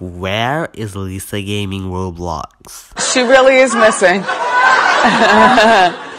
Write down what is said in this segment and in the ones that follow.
Where is Lisa Gaming Roblox? She really is missing.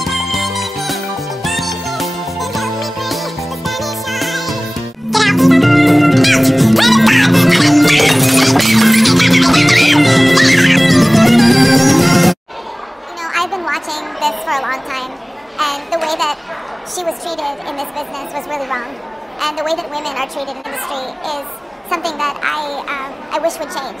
that women are treated in the industry is something that I, um, I wish would change.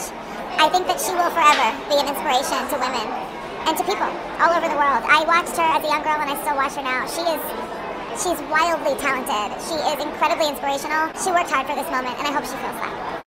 I think that she will forever be an inspiration to women and to people all over the world. I watched her as a young girl and I still watch her now. She is she's wildly talented. She is incredibly inspirational. She worked hard for this moment and I hope she feels that.